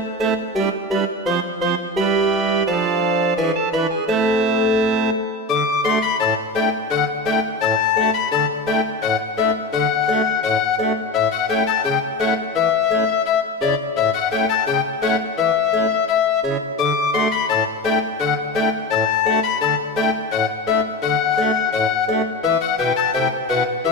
Música